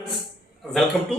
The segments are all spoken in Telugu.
ఫ్రెండ్స్ వెల్కమ్ టు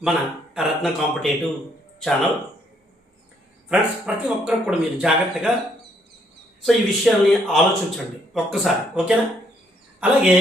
మన రత్న కాంపిటేటివ్ ఛానల్. ఫ్రెండ్స్ ప్రతి ఒక్కరు కూడా మీరు జాగ్రత్తగా సో ఈ విషయాల్ని ఆలోచించండి ఒక్కసారి ఓకేనా? అలాగే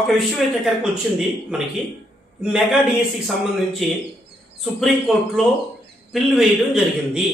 ఒక విషయం అయితే కనుక వచ్చింది మనకి. మెగా డిఎస్సికి సంబంధించి సుప్రీంకోర్టులో పిల్లు వేయడం జరిగింది.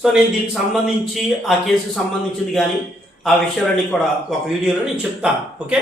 సో నేను దీనికి సంబంధించి ఆ కేసుకి సంబంధించింది కానీ ఆ విషయాలన్నీ కూడా ఒక వీడియోలో నేను చెప్తాను ఓకే?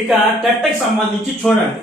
ఇక టెట్కి సంబంధించి చూడండి.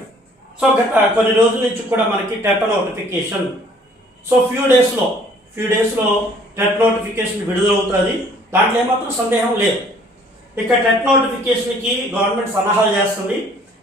సో గత కొన్ని రోజుల నుంచి కూడా మనకి టెట్ నోటిఫికేషన్. సో ఫ్యూ డేస్లో ఫ్యూ డేస్లో టెట్ నోటిఫికేషన్ విడుదలవుతుంది. దాంట్లో ఏమాత్రం సందేహం లేదు. ఇక టెట్ నోటిఫికేషన్కి గవర్నమెంట్ సలహాలు చేస్తుంది.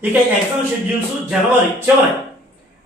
ఇక ఎగ్జామ్ షెడ్యూల్స్ జనవరి చివరి.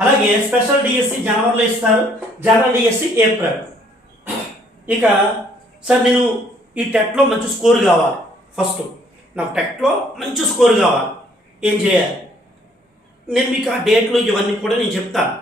అలాగే స్పెషల్ డిఎస్సి జనవరిలో ఇస్తారు. General DSC April. ఇక సార్ నేను ఈ టెట్లో మంచి స్కోర్ కావాలి. ఫస్ట్ నాకు టెట్లో మంచి స్కోర్ కావాలి. ఏం చేయాలి? నేను మీకు ఆ డేట్లు ఇవన్నీ కూడా నేను చెప్తాను.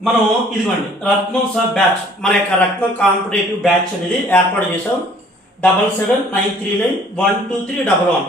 మనం ఇదిగోండి రత్నం సార్ బ్యాచ్. మన యొక్క రత్నం కాంపిటేటివ్ బ్యాచ్ అనేది ఏర్పాటు చేసాం double seven nine three nine one two three double one.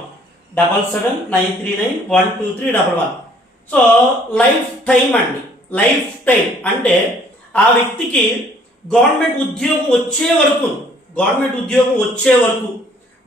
Double seven nine three nine one two three double one. So life time అండి లైఫ్ టైం అంటే ఆ వ్యక్తికి గవర్నమెంట్ ఉద్యోగం వచ్చే వరకు గవర్నమెంట్ ఉద్యోగం వచ్చే వరకు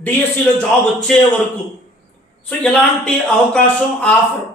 డిఎస్సిలో జాబ్ వచ్చే వరకు సో ఇలాంటి అవకాశం ఆఫర్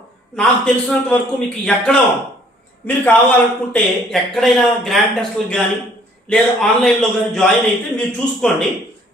నాకు తెలిసినంత వరకు మీకు ఎక్కడ మీరు కావాలనుకుంటే ఎక్కడైనా గ్రాండ్ టెస్ట్లకు కానీ లేదా ఆన్లైన్లో కానీ జాయిన్ అయితే మీరు చూసుకోండి.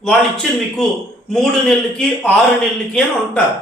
వాళ్ళు ఇచ్చిన మీకు మూడు నెలలకి ఆరు నెలలకి అని ఉంటారు.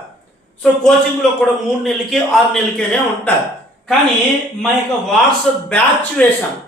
సో కోచింగ్లో కూడా మూడు నెలలకి ఆరు నెలలకేనే ఉంటారు. కానీ మా యొక్క వాట్సాప్ బ్యాచ్ వేశాను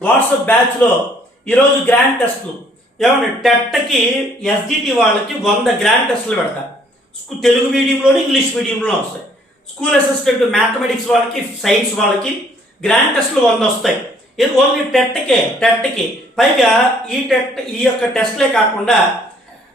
వాట్సాప్ బ్యాచ్లో ఈరోజు గ్రాండ్ టెస్ట్లు ఏమంటే టెట్కి ఎస్జిటి వాళ్ళకి వంద గ్రాండ్ టెస్ట్లు పెడతారు. తెలుగు మీడియంలోని ఇంగ్లీష్ మీడియంలో వస్తాయి. స్కూల్ అసిస్టెంట్ మ్యాథమెటిక్స్ వాళ్ళకి సైన్స్ వాళ్ళకి గ్రాండ్ టెస్ట్లు వంద వస్తాయి. ఇది ఓన్లీ టెట్కే టెట్కి పైగా ఈ టెట్ ఈ యొక్క టెస్ట్లే కాకుండా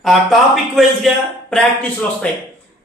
ఆ టాపిక్ వైజ్గా ప్రాక్టీస్లు వస్తాయి.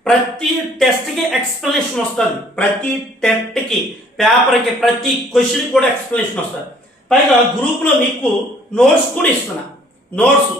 ప్రతి టెస్ట్కి ఎక్స్ప్లెనేషన్ వస్తుంది. ప్రతి టెట్కి పేపర్కి ప్రతి క్వశ్చన్కి కూడా ఎక్స్ప్లెనేషన్ వస్తుంది. పైగా గ్రూప్లో మీకు నోట్స్ కూడా ఇస్తున్నా. నోట్స్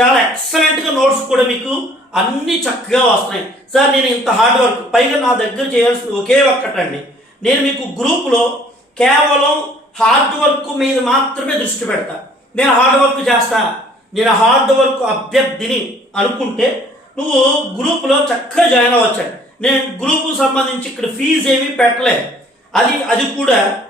చాలా ఎక్సలెంట్గా నోట్స్ కూడా మీకు అన్ని చక్కగా వస్తున్నాయి. సార్ నేను ఇంత హార్డ్ వర్క్ పైగా నా దగ్గర చేయాల్సింది ఒకే ఒక్కటండి. నేను మీకు గ్రూప్లో కేవలం హార్డ్ వర్క్ మీద మాత్రమే దృష్టి పెడతా. నేను హార్డ్ వర్క్ చేస్తా. నేను హార్డ్ వర్క్ అభ్యర్థిని అనుకుంటే నువ్వు గ్రూప్లో చక్కగా జాయిన్ అవ్వచ్చాడు. నేను గ్రూపు సంబంధించి ఇక్కడ ఫీజు ఏమీ పెట్టలేదు. అది అది కూడా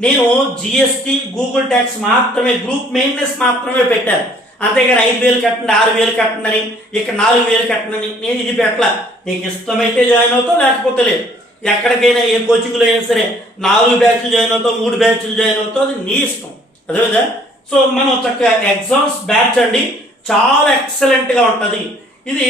నేను జిఎస్టి గూగుల్ ట్యాక్స్ మాత్రమే గ్రూప్ మెయింటెనెన్స్ మాత్రమే పెట్టాను. అంతేగాని ఐదు వేలు కట్టండి ఆరు వేలు కట్టండి ఇక నాలుగు వేలు కట్టండి నేను ఇది పెట్టలా. నీకు ఇష్టమైతే జాయిన్ అవుతావు లేకపోతే లేదు. ఎక్కడికైనా ఏ కోచింగ్లో అయినా సరే నాలుగు బ్యాచ్లు జాయిన్ అవుతావు మూడు బ్యాచ్లు జాయిన్ అవుతావు అది నీ ఇష్టం. అదేవిధంగా సో మనం చక్కగా ఎగ్జామ్స్ బ్యాచ్ అండి. చాలా ఎక్సలెంట్గా ఉంటుంది. ఇది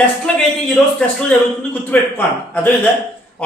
టెస్ట్లకి అయితే ఈరోజు టెస్ట్లు జరుగుతుంది గుర్తుపెట్టుకోండి. అదేవిధంగా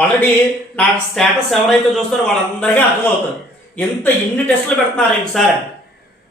ఆల్రెడీ నా స్టేటస్ ఎవరైతే చూస్తారో వాళ్ళందరికీ అర్థమవుతుంది. ఎంత ఎన్ని టెస్టులు పెడుతున్నారండి సార్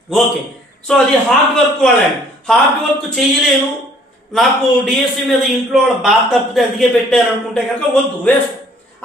ఓకే. సో అది హార్డ్ వర్క్ వాళ్ళండి హార్డ్ వర్క్ చేయలేను. నాకు డిఎస్సి మీద ఇంట్లో వాళ్ళ బాధ తప్పితే అందుకే పెట్టారు అనుకుంటే కనుక వద్దు వేస్ట్.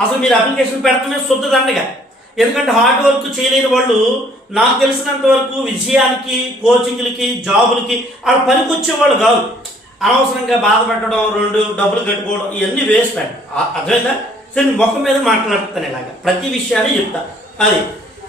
అసలు మీరు అప్లికేషన్ పెడతామే శుద్ధ దండగా. ఎందుకంటే హార్డ్ వర్క్ చేయలేని వాళ్ళు నాకు తెలిసినంత వరకు విజయానికి కోచింగ్లకి జాబులకి వాళ్ళు పనికొచ్చే వాళ్ళు కాదు. అనవసరంగా బాధపెట్టడం రెండు డబ్బులు కట్టుకోవడం ఇవన్నీ వేస్ట్ అండి అర్థమైందా? సరే ముఖం మీద మాట్లాడుతాను ఇలాగా. ప్రతి విషయాన్ని చెప్తా. అది.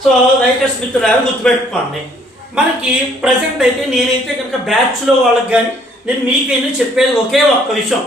సో రైటర్స్ మిత్రులు గుర్తుపెట్టుకోండి. మనకి ప్రజెంట్ అయితే నేనైతే కనుక బ్యాచ్లో వాళ్ళకి కానీ నేను మీకైనా చెప్పేది ఒకే ఒక్క విషయం.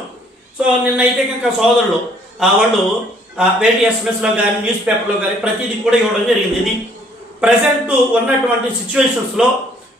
సో నిన్నైతే కనుక సోదరులు ఆ, వాళ్ళు ఆ, వేటి ఎస్ఎంఎస్లో కానీ న్యూస్ పేపర్లో కానీ ప్రతిదీ కూడా ఇవ్వడం జరిగింది. ఇది ప్రజెంట్ ఉన్నటువంటి సిచ్యువేషన్స్లో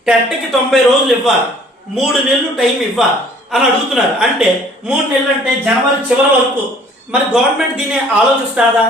టెట్కి తొంభై రోజులు ఇవ్వాలి. మూడు నెలలు టైం ఇవ్వాలి అని అడుగుతున్నారు. అంటే మూడు నెలలు అంటే జనవరి చివరి వరకు. మరి గవర్నమెంట్ దీన్ని ఆలోచిస్తాదా?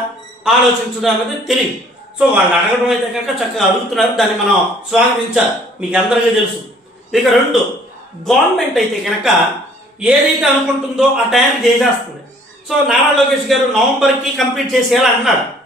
ఆలోచించదా అన్నది తెలియదు సో వాళ్ళు అడగడం అయితే కనుక చక్కగా అడుగుతున్నారు. దాన్ని మనం స్వాగతించాలి. మీకు అందరికీ తెలుసు. ఇక రెండు గవర్నమెంట్ అయితే కనుక ఏదైతే అనుకుంటుందో ఆ టైం చేసేస్తుంది. సో నారా లోకేష్ గారు నవంబర్కి కంప్లీట్ చేసేలా అన్నాడు.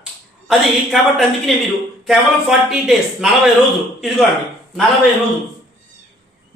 అది కాబట్టి అందుకనే మీరు కేవలం ఫార్టీ డేస్ నలభై రోజులు. ఇదిగోండి నలభై రోజులు.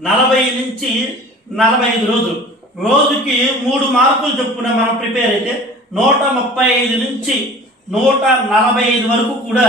నలభై నుంచి నలభై ఐదు రోజులు. రోజుకి మూడు మార్కులు చొప్పున మనం ప్రిపేర్ అయితే నూట ముప్పై ఐదు నుంచి నూట నలభై ఐదు వరకు కూడా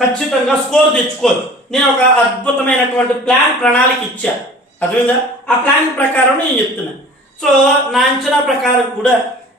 ఖచ్చితంగా స్కోర్ తెచ్చుకోవచ్చు. నేను ఒక అద్భుతమైనటువంటి ప్లాన్ ప్రణాళిక ఇచ్చా. అర్థమైందా? ఆ ప్లాన్ ప్రకారం నేను చెప్తున్నా. సో నా అంచనా ప్రకారం కూడా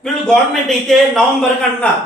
వీళ్ళు గవర్నమెంట్ అయితే నవంబర్కి అంటున్నారు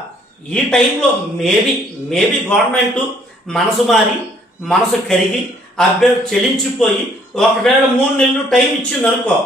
ఈ టైంలో మేబీ మేబీ గవర్నమెంట్ మనసు మారి మనసు కరిగి అభ్యర్థి చెల్లించిపోయి ఒకవేళ మూడు నెలలు టైం ఇచ్చింది అనుకో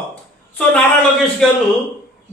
సో నారా లోకేష్ గారు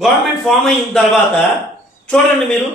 గవర్నమెంట్ ఫామ్ అయిన తర్వాత చూడండి మీరు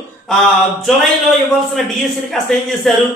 జూలైలో ఇవ్వాల్సిన డిఎస్సీని కాస్త ఏం చేశారు?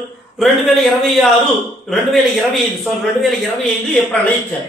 రెండు వేల ఇరవై ఆరు రెండు వేల ఇరవై ఐదు సో రెండు వేల ఇరవై ఐదు ఏప్రిల్లో ఇచ్చారు.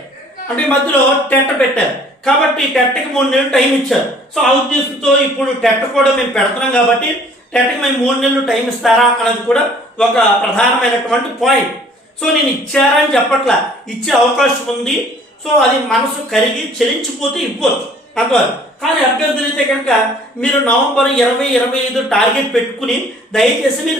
అంటే ఈ మధ్యలో టెట్ పెట్టారు. కాబట్టి టెట్కి మూడు నెలలు టైం ఇచ్చారు. సో ఆ ఉద్దేశంతో ఇప్పుడు టెట్ కూడా మేము పెడుతున్నాం కాబట్టి టెట్కి మేము మూడు నెలలు టైం ఇస్తారా అనేది కూడా ఒక ప్రధానమైనటువంటి పాయింట్. సో నేను ఇచ్చారా అని చెప్పట్లా. ఇచ్చే అవకాశం ఉంది. సో అది మనసు కరిగి చెలించిపోతే ఇవ్వచ్చు. అంతవరకు కానీ అభ్యర్థులు అయితే కనుక మీరు నవంబర్ ఇరవై ఇరవై ఐదు టార్గెట్ పెట్టుకుని దయచేసి మీరు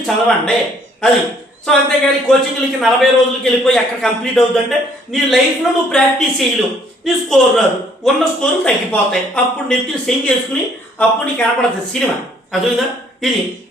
చదవండి. అది. సో అంతేగాని కోచింగ్లకి నలభై రోజులకి వెళ్ళిపోయి ఎక్కడ కంప్లీట్ అవుతుందంటే నీ లైఫ్లో నువ్వు ప్రాక్టీస్ చేయలేవు. నీ స్కోర్ రాదు. ఉన్న స్కోర్లు తగ్గిపోతాయి. అప్పుడు నెత్తి సెంగ్ చేసుకుని అప్పుడు నీకు కనపడుతుంది సినిమా. అర్థమైందా? ఇది.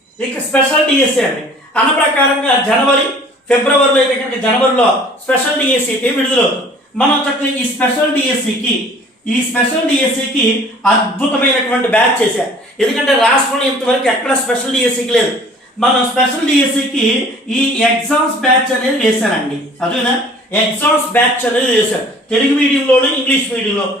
ఇక స్పెషల్ డిఎస్సీ అండి. అన్న ప్రకారంగా జనవరి ఫిబ్రవరిలో అయితే కనుక జనవరిలో స్పెషల్ డిఎస్సీ అయితే విడుదలవుతుంది. మనం చక్కగా ఈ స్పెషల్ డిఎస్సికి ఈ స్పెషల్ డిఎస్సికి అద్భుతమైనటువంటి బ్యాచ్ చేశారు. ఎందుకంటే రాష్ట్రంలో ఇంతవరకు ఎక్కడ స్పెషల్ డిఎస్సికి లేదు. మనం స్పెషల్ డిఎస్సికి ఈ ఎగ్జామ్స్ బ్యాచ్ అనేది వేశానండి అదేనా ఎగ్జామ్స్ బ్యాచ్ అనేది వేశారు. తెలుగు మీడియంలోను ఇంగ్లీష్ మీడియంలో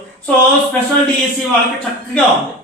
సో స్పెషల్ డిఎస్సి వాళ్ళకి చక్కగా ఉంది.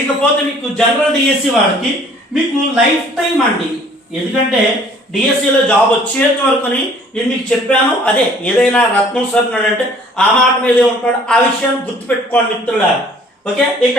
ఇకపోతే మీకు జనరల్ డిఎస్సి వాడికి మీకు లైఫ్ టైం అండి. ఎందుకంటే డిఎస్సిలో జాబ్ వచ్చేంత వరకుని నేను మీకు చెప్పాను అదే ఏదైనా రత్నం సార్ అంటే ఆ మాట మీదే ఉంటాడు. ఆ విషయాన్ని గుర్తుపెట్టుకోండి మిత్రులారా. ఓకే? ఇక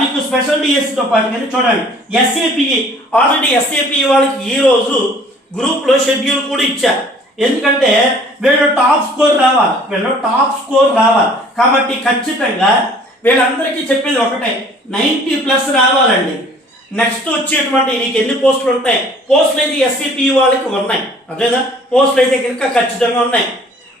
మీకు స్పెషల్ డిఎస్సితో పాటు కానీ చూడండి. ఎస్ఏపిఈ ఆల్రెడీ ఎస్ఏపిఈ వాళ్ళకి ఈ రోజు గ్రూప్లో షెడ్యూల్ కూడా ఇచ్చారు ఎందుకంటే వీళ్ళు టాప్ స్కోర్ రావాలి. వీళ్ళు టాప్ స్కోర్ రావాలి. కాబట్టి ఖచ్చితంగా వీళ్ళందరికీ చెప్పేది ఒకటే. నైంటీ ప్లస్ రావాలండి. నెక్స్ట్ వచ్చేటువంటి నీకు ఎన్ని పోస్టులు ఉంటాయి? పోస్టులు అయితే ఎస్సీపీ వాళ్ళకి ఉన్నాయి. అదేనా? పోస్టులు అయితే కనుక ఖచ్చితంగా ఉన్నాయి.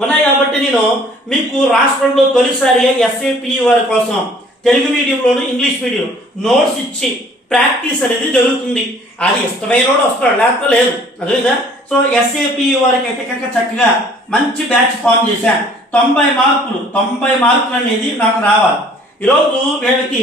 ఉన్నాయి కాబట్టి నేను మీకు రాష్ట్రంలో తొలిసారి ఎస్ఏపీ వారి కోసం తెలుగు మీడియంలోను ఇంగ్లీష్ మీడియం నోట్స్ ఇచ్చి ప్రాక్టీస్ అనేది జరుగుతుంది. అది ఇష్టమైన వస్తాడు లేకపోతే లేదు. అదేదా సో ఎస్ఏపీ వారికి అయితే కనుక చక్కగా మంచి బ్యాచ్ ఫామ్ చేశాను. తొంభై మార్కులు తొంభై మార్కులు అనేది నాకు రావాలి. ఈరోజు వీళ్ళకి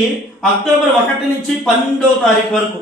అక్టోబర్ ఒకటి నుంచి పన్నెండవ తారీఖు వరకు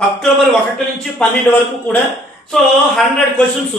అక్టోబర్ ఒకటి నుంచి పన్నెండు వరకు కూడా సో హండ్రెడ్ క్వశ్చన్స్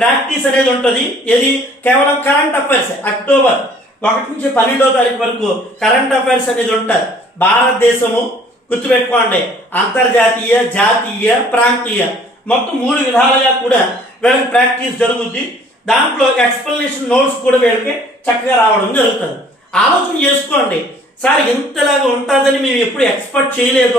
ప్రాక్టీస్ అనేది ఉంటుంది. ఇది కేవలం కరెంట్ అఫైర్స్ అక్టోబర్ ఒకటి నుంచి పన్నెండవ తారీఖు వరకు కరెంట్ అఫైర్స్ అనేది ఉంటుంది భారతదేశము గుర్తుపెట్టుకోండి అంతర్జాతీయ జాతీయ ప్రాంతీయ మొత్తం మూడు విధాలుగా కూడా వీళ్ళకి ప్రాక్టీస్ జరుగుద్ది. దాంట్లో ఎక్స్ప్లెనేషన్ నోట్స్ కూడా వీళ్ళకి చక్కగా రావడం జరుగుతుంది. ఆలోచన చేసుకోండి సార్ ఇంతలాగా ఉంటుందని మేము ఎప్పుడు ఎక్స్పెక్ట్ చేయలేదు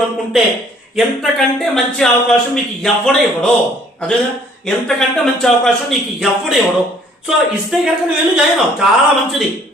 అనుకుంటే ఎంతకంటే మంచి అవకాశం మీకు ఎవడ ఇవ్వడో. అదే ఎంతకంటే మంచి అవకాశం నీకు ఎవడు ఇవ్వడో. సో ఇస్తే కనుక నువ్వు వెళ్ళి జాయిన్ అవ్వు. చాలా మంచిది.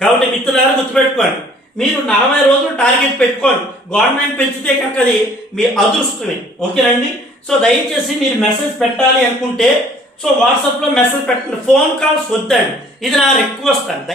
కాబట్టి మిత్రులారా గుర్తుపెట్టుకోండి. మీరు నలభై రోజులు టార్గెట్ పెట్టుకోండి. గవర్నమెంట్ పెంచితే కనుక అది మీ అదృష్టమే. ఓకేనండి? సో దయచేసి మీరు మెసేజ్ పెట్టాలి అనుకుంటే సో వాట్సాప్లో మెసేజ్ పెట్టండి. ఫోన్ కాల్స్ వద్దండి. ఇది నా రిక్వెస్ట్ అండి.